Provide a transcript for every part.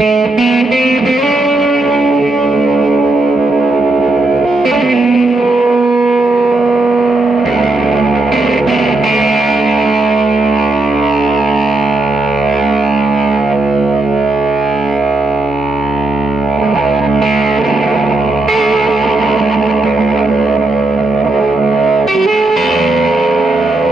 Música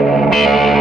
Música